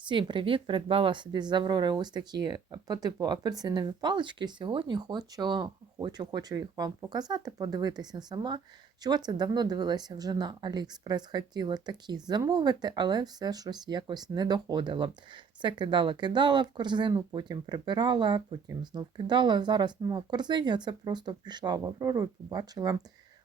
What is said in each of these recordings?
Всім привіт! Придбала собі з Аврори ось такі по типу апельсинові палички. Сьогодні хочу, хочу, хочу їх вам показати, подивитися сама. Чого це давно дивилася вже на AliExpress, хотіла такі замовити, але все щось якось не доходило. Все кидала, кидала в корзину, потім прибирала, потім знов кидала. Зараз нема в корзині, а це просто прийшла в Аврору і побачила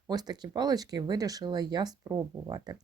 ось такі палички і вирішила я спробувати.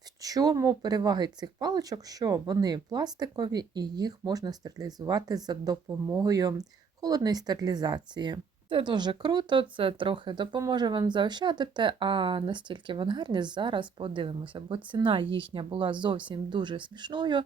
В чому переваги цих паличок? Що вони пластикові і їх можна стерилізувати за допомогою холодної стерилізації. Це дуже круто, це трохи допоможе вам заощадити, а настільки вони гарні, зараз подивимося, бо ціна їхня була зовсім дуже смішною.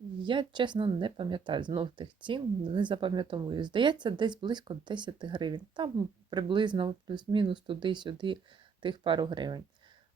Я, чесно, не пам'ятаю знов тих цін, не запам'ятовую. Здається, десь близько 10 гривень. Там приблизно плюс-мінус туди-сюди тих пару гривень.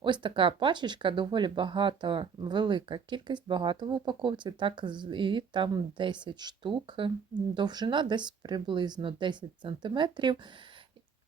Ось така пачечка, доволі багато, велика кількість, багато в упаковці, так, і там 10 штук, довжина десь приблизно 10 см.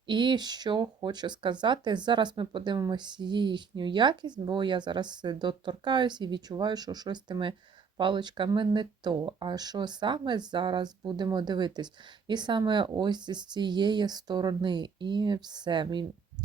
І що хочу сказати, зараз ми подивимося їхню якість, бо я зараз доторкаюсь і відчуваю, що щось тими паличками не то. А що саме зараз будемо дивитись? І саме ось з цієї сторони, і все.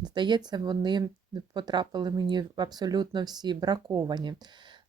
Здається, вони потрапили мені абсолютно всі браковані.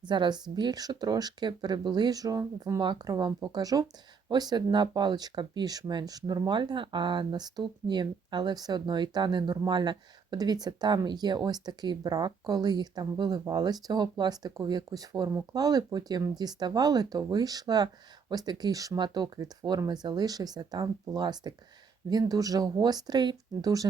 Зараз збільшу трошки, приближу, в макро вам покажу. Ось одна паличка більш-менш нормальна, а наступні, але все одно і та ненормальна. Подивіться, там є ось такий брак, коли їх там виливали з цього пластику, в якусь форму клали, потім діставали, то вийшла ось такий шматок від форми, залишився там пластик. Він дуже гострий, дуже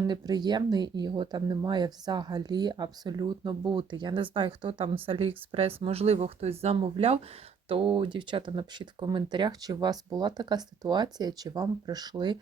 неприємний, і його там немає взагалі абсолютно бути. Я не знаю, хто там з Аліекспрес, можливо, хтось замовляв, то, дівчата, напишіть в коментарях, чи у вас була така ситуація, чи вам прийшли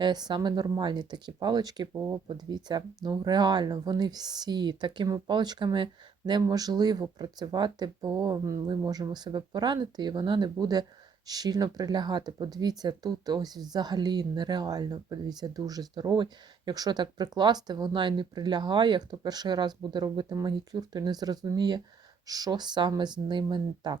е, саме нормальні такі палички, бо подивіться, ну реально, вони всі такими паличками неможливо працювати, бо ми можемо себе поранити, і вона не буде щільно прилягати. Подивіться, тут ось взагалі нереально. Подивіться, дуже здоровий. Якщо так прикласти, вона і не прилягає. Хто перший раз буде робити манікюр, то не зрозуміє, що саме з ними не так.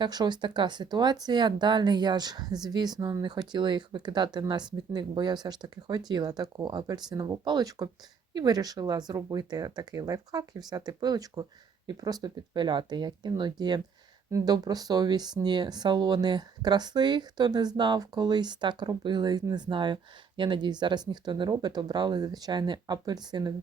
Так що ось така ситуація. Далі я ж, звісно, не хотіла їх викидати на смітник, бо я все ж таки хотіла таку апельсинову паличку і вирішила зробити такий лайфхак і взяти пилочку і просто підпиляти. Як іноді добросовісні салони краси, хто не знав, колись так робили, не знаю. Я надіюсь, зараз ніхто не робить, обрали звичайні апельсинові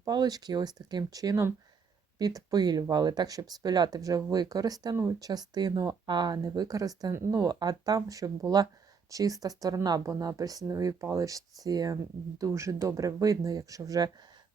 палички і ось таким чином підпилювали, так, щоб спиляти вже використану частину, а не використану, ну, а там, щоб була чиста сторона, бо на апельсиновій паличці дуже добре видно, якщо вже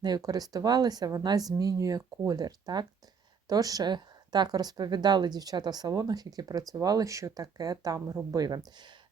нею користувалися, вона змінює колір. так. Тож, е, так розповідали дівчата в салонах, які працювали, що таке там робили.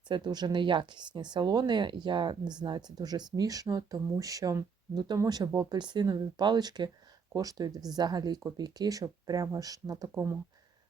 Це дуже неякісні салони. Я не знаю, це дуже смішно, тому що ну тому що бо апельсинові палички коштують взагалі копійки, щоб прямо ж на такому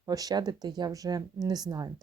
ощадити, я вже не знаю.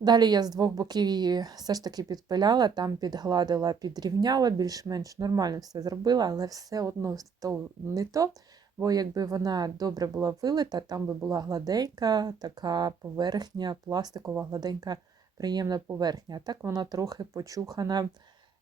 Далі я з двох боків її все ж таки підпиляла, там підгладила, підрівняла, більш-менш нормально все зробила, але все одно то не то. Бо якби вона добре була вилита, там би була гладенька, така поверхня, пластикова, гладенька, приємна поверхня. Так вона трохи почухана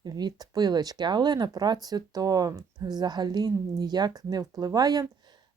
від пилочки. Але на працю то взагалі ніяк не впливає.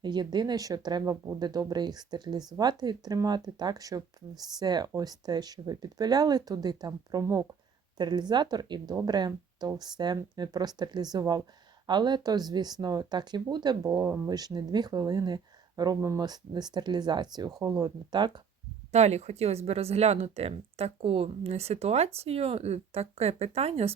Єдине, що треба буде добре їх стерилізувати і тримати, так, щоб все ось те, що ви підпиляли, туди там промок стерилізатор і добре то все простерилізував. Але то, звісно, так і буде, бо ми ж не дві хвилини робимо стерилізацію холодну, так? Далі хотілося б розглянути таку ситуацію, е, таке питання з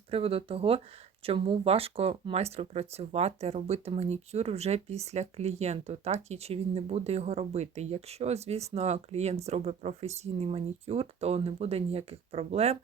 приводу того, чому важко майстру працювати, робити манікюр вже після клієнту, так, і чи він не буде його робити. Якщо, звісно, клієнт зробить професійний манікюр, то не буде ніяких проблем.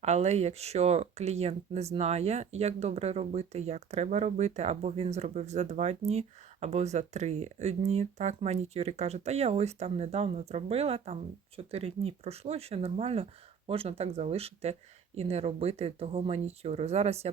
Але якщо клієнт не знає, як добре робити, як треба робити, або він зробив за два дні, або за три дні, так, манікюр і каже, та я ось там недавно зробила, там чотири дні пройшло, ще нормально, можна так залишити і не робити того манікюру. Зараз я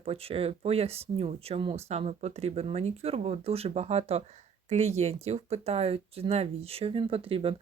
поясню, чому саме потрібен манікюр, бо дуже багато клієнтів питають, навіщо він потрібен.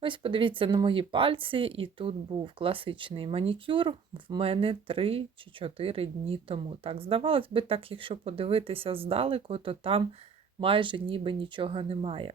Ось подивіться на мої пальці, і тут був класичний манікюр в мене 3 чи 4 дні тому. Так, здавалось би, так, якщо подивитися здалеку, то там майже ніби нічого немає.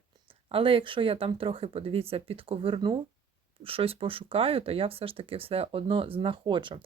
Але якщо я там трохи, подивіться, підковерну, щось пошукаю, то я все ж таки все одно знаходжу.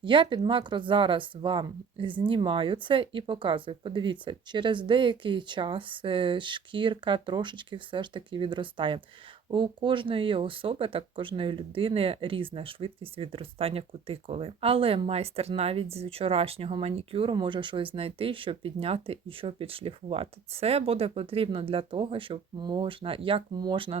Я під макро зараз вам знімаю це і показую. Подивіться, через деякий час е, шкірка трошечки все ж таки відростає. У кожної особи, так кожної людини різна швидкість відростання кутикули. Але майстер навіть з вчорашнього манікюру може щось знайти, щоб підняти і що підшліфувати. Це буде потрібно для того, щоб можна як можна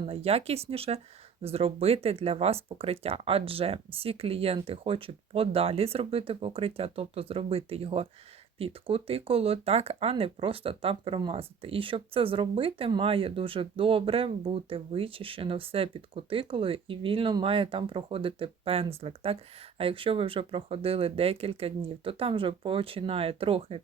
найякісніше зробити для вас покриття. Адже всі клієнти хочуть подалі зробити покриття, тобто зробити його під кутикулу, так, а не просто там промазати. І щоб це зробити, має дуже добре бути вичищено все під кутикулою і вільно має там проходити пензлик. Так? А якщо ви вже проходили декілька днів, то там вже починає трохи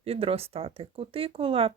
підростати кутикула,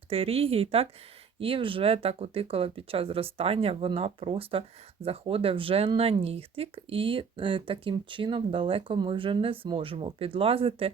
птерігій, так? І вже та кутикула під час зростання вона просто заходить вже на нігтик, і е, таким чином далеко ми вже не зможемо підлазити.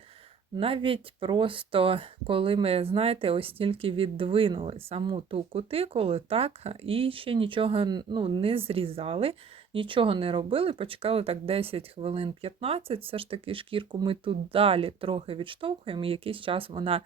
Навіть просто, коли ми, знаєте, ось тільки віддвинули саму ту кутикулу, так, і ще нічого ну, не зрізали, нічого не робили, почекали так 10 хвилин 15, все ж таки шкірку ми тут далі трохи відштовхуємо, і якийсь час вона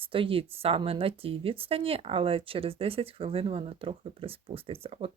стоїть саме на тій відстані, але через 10 хвилин вона трохи приспуститься. От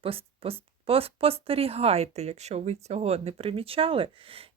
Спостерігайте, якщо ви цього не примічали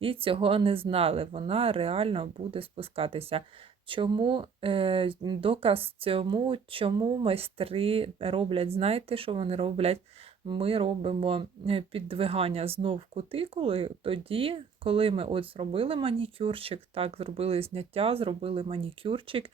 і цього не знали, вона реально буде спускатися. Чому е, доказ цьому, чому майстри роблять, знаєте, що вони роблять? Ми робимо е, піддвигання знов кутикули, тоді, коли ми от зробили манікюрчик, так, зробили зняття, зробили манікюрчик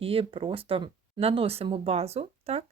і просто наносимо базу. так,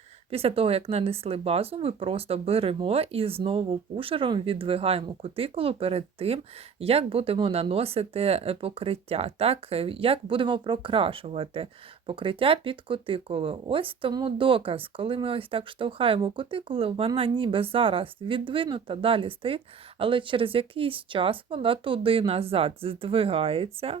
Після того, як нанесли базу, ми просто беремо і знову пушером віддвигаємо кутикулу перед тим, як будемо наносити е, покриття, так, е, як будемо прокрашувати покриття під кутикулу. Ось тому доказ, коли ми ось так штовхаємо кутикулу, вона ніби зараз віддвинута, далі стоїть, але через якийсь час вона туди назад здвигається,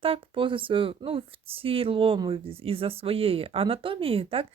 так, ну, в цілому, із за своєї анатомії. так,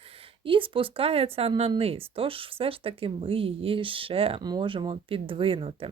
і спускається на низ, тож все ж таки ми її ще можемо піддвинути.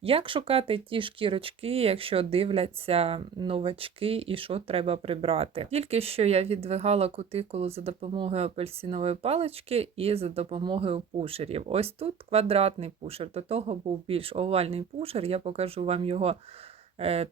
Як шукати ті шкірочки, якщо дивляться новачки і що треба прибрати? Тільки що я віддвигала кутикулу за допомогою апельсинової палички і за допомогою пушерів. Ось тут квадратний пушер, до того був більш овальний пушер, я покажу вам його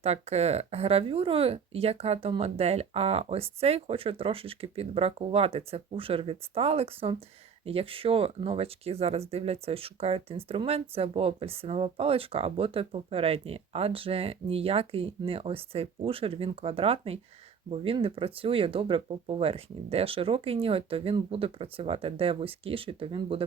так, е, гравюру, яка то модель. А ось цей хочу трошечки підбракувати. Це пушер від Сталексу. Якщо новачки зараз дивляться і шукають інструмент, це або апельсинова паличка, або той попередній. Адже ніякий не ось цей пушер, він квадратний, бо він не працює добре по поверхні. Де широкий ніготь, то він буде працювати, де вузькіший, то він буде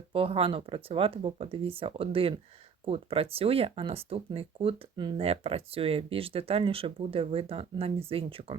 погано працювати, бо подивіться, один кут працює, а наступний кут не працює. Більш детальніше буде видно на мізинчику.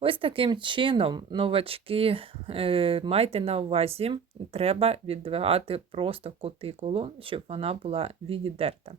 Ось таким чином, новачки, е, майте на увазі, треба віддвигати просто кутикулу, щоб вона була віддерта.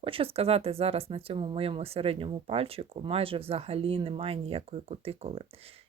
Хочу сказати, зараз на цьому моєму середньому пальчику майже взагалі немає ніякої кутикули.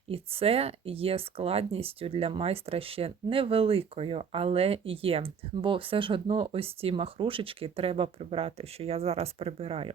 І це є складністю для майстра ще невеликою, але є. Бо все ж одно ось ці махрушечки треба прибрати, що я зараз прибираю.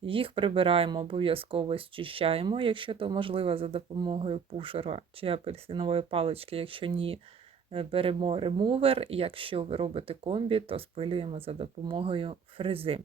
Їх прибираємо, обов'язково зчищаємо, якщо то можливо, за допомогою пушера чи апельсинової палички, якщо ні, е, беремо ремувер. Якщо ви робите комбі, то спилюємо за допомогою фрези.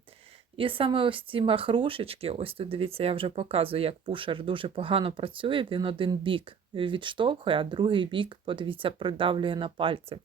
І саме ось ці махрушечки, ось тут дивіться, я вже показую, як пушер дуже погано працює. Він один бік відштовхує, а другий бік, подивіться, придавлює на пальці.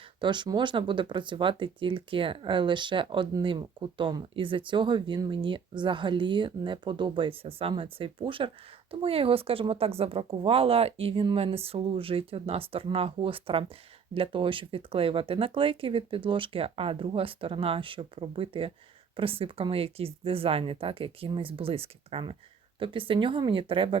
Тож можна буде працювати тільки е, лише одним кутом. І за цього він мені взагалі не подобається саме цей пушер. Тому я його, скажімо так, забракувала, і він в мене служить одна сторона гостра для того, щоб відклеювати наклейки від підложки, а друга сторона, щоб робити присипками якісь дизайни, так, якимись блискітками. То після нього мені треба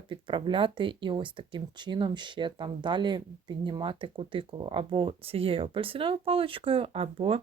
підправляти і ось таким чином ще там далі піднімати кутикулу або цією апельсиновою паличкою, або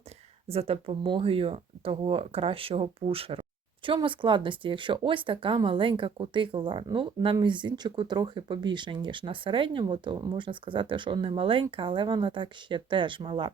за допомогою того кращого пушеру. В чому складності, якщо ось така маленька кутикула, ну, на мізинчику трохи побільше, ніж на середньому, то можна сказати, що не маленька, але вона так ще теж мала.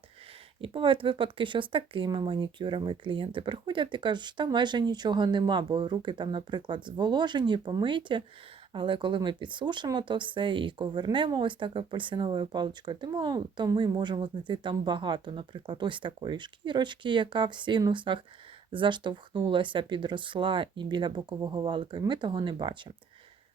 І бувають випадки, що з такими манікюрами клієнти приходять і кажуть, що там майже нічого нема, бо руки там, наприклад, зволожені, помиті. Але коли ми підсушимо то все і ковернемо ось так апельсиновою паличкою, то, то ми можемо знайти там багато, наприклад, ось такої шкірочки, яка в синусах заштовхнулася, підросла і біля бокового валика. І ми того не бачимо.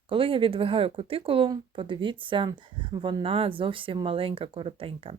Коли я відвигаю кутикулу, подивіться, вона зовсім маленька, коротенька.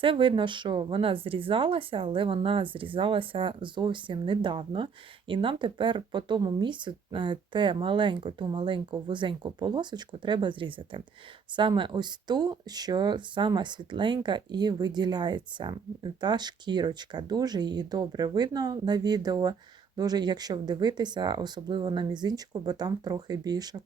Це видно, що вона зрізалася, але вона зрізалася зовсім недавно. І нам тепер по тому місцю е, те маленьку, ту маленьку вузеньку полосочку треба зрізати. Саме ось ту, що сама світленька і виділяється. Та шкірочка. Дуже її добре видно на відео. Дуже, якщо вдивитися, особливо на мізинчику, бо там трохи більша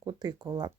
кутикула.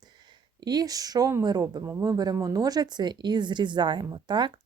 І що ми робимо? Ми беремо ножиці і зрізаємо. так?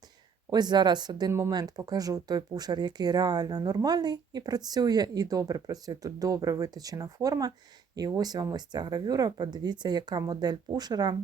Ось зараз один момент покажу той пушер, який реально нормальний і працює, і добре працює. Тут добре виточена форма. І ось вам ось ця гравюра. Подивіться, яка модель пушера.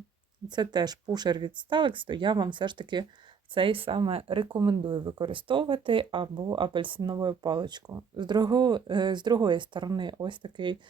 Це теж пушер від Stalex, то я вам все ж таки цей саме рекомендую використовувати або апельсиновою паличкою. З другої, з другої сторони, ось такий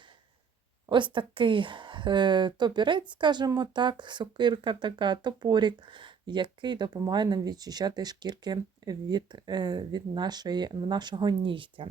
ось такий е, топірець, скажімо так, сокирка така, топорік який допомагає нам відчищати шкірки від е, від нашої, нашого нігтя.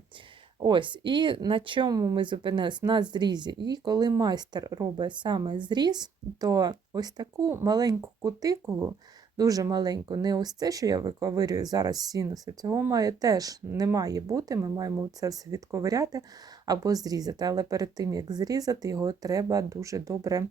Ось, І на чому ми зупинились? На зрізі. І коли майстер робить саме зріз, то ось таку маленьку кутикулу, дуже маленьку, не ось це, що я виковирюю зараз синуси, цього має теж не має бути. Ми маємо це все відковиряти або зрізати. Але перед тим, як зрізати, його треба дуже добре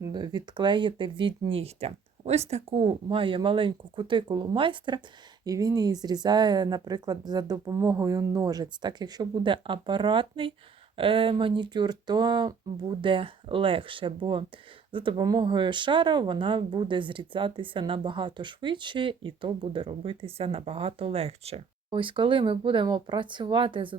відклеїти від нігтя. Ось таку має маленьку кутикулу майстра, і він її зрізає, наприклад, за допомогою ножиць. Так, якщо буде апаратний е, манікюр, то буде легше, бо за допомогою шара вона буде зрізатися набагато швидше, і то буде робитися набагато легше. Ось коли ми будемо працювати за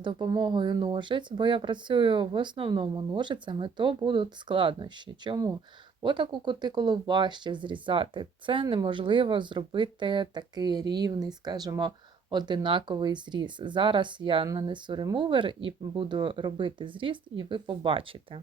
допомогою ножиць, бо я працюю в основному ножицями, то будуть складнощі. Чому? Отаку кутикулу важче зрізати. Це неможливо зробити такий рівний, скажімо, одинаковий зріз. Зараз я нанесу ремувер і буду робити зріз, і ви побачите.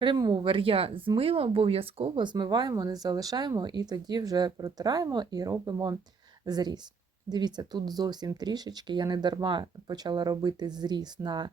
Ремувер я змила, обов'язково змиваємо, не залишаємо, і тоді вже протираємо і робимо зріз. Дивіться, тут зовсім трішечки, я не дарма почала робити зріз на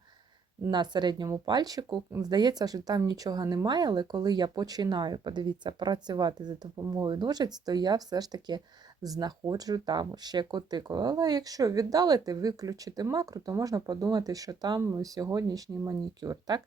на середньому пальчику. Здається, що там нічого немає, але коли я починаю, подивіться, працювати за допомогою ножиць, то я все ж таки знаходжу там ще кутикулу. Але якщо віддалити, виключити макро, то можна подумати, що там сьогоднішній манікюр. так?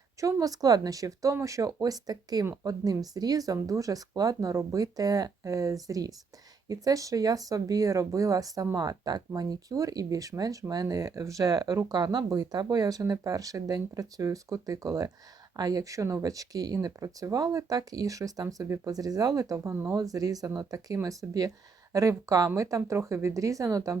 В чому складнощі? В тому, що ось таким одним зрізом дуже складно робити е, зріз. І це, що я собі робила сама так, манікюр, і більш-менш в мене вже рука набита, бо я вже не перший день працюю з кутикули. А якщо новачки і не працювали так, і щось там собі позрізали, то воно зрізано такими собі ривками, там трохи відрізано, там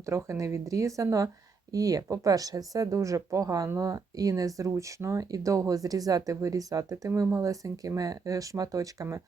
трохи не відрізано. І, по-перше, це дуже погано і незручно, і довго зрізати, вирізати тими малесенькими е, шматочками.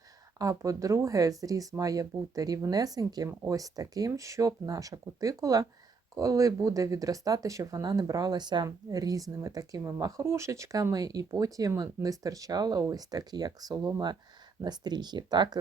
А по-друге, зріз має бути рівнесеньким, ось таким, щоб наша кутикула, коли буде відростати, щоб вона не бралася різними такими махрушечками, і потім не стирчала ось так, як солома на стріхі. Так,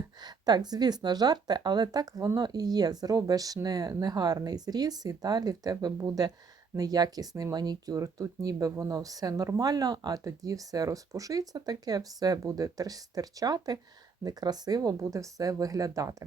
так, звісно, жарти, але так воно і є. Зробиш негарний зріз, і далі в тебе буде неякісний манікюр. Тут ніби воно все нормально, а тоді все розпушиться таке, все буде стирчати некрасиво буде все виглядати.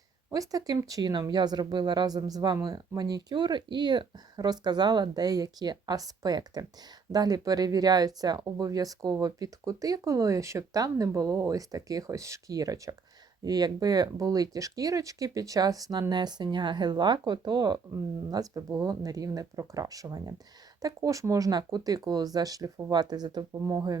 Ось таким чином я зробила разом з вами манікюр і розказала деякі аспекти. Далі перевіряються обов'язково під кутикулою, щоб там не було ось таких ось шкірочок. І якби були ті шкірочки під час нанесення гель-лаку, то у нас би було нерівне прокрашування. Також можна кутикулу зашліфувати за допомогою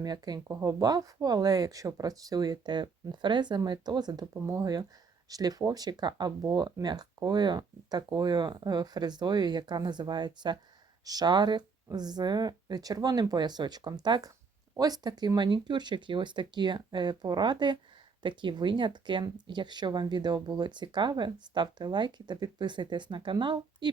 м'якенького бафу, але якщо працюєте фрезами, то за допомогою шліфовщика або м'якою такою е, фрезою, яка називається шарик з червоним поясочком. Так? Ось такий манікюрчик і ось такі е, поради, такі винятки. Якщо вам відео було цікаве, ставте лайки та підписуйтесь на канал і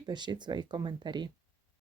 пишіть свої коментарі.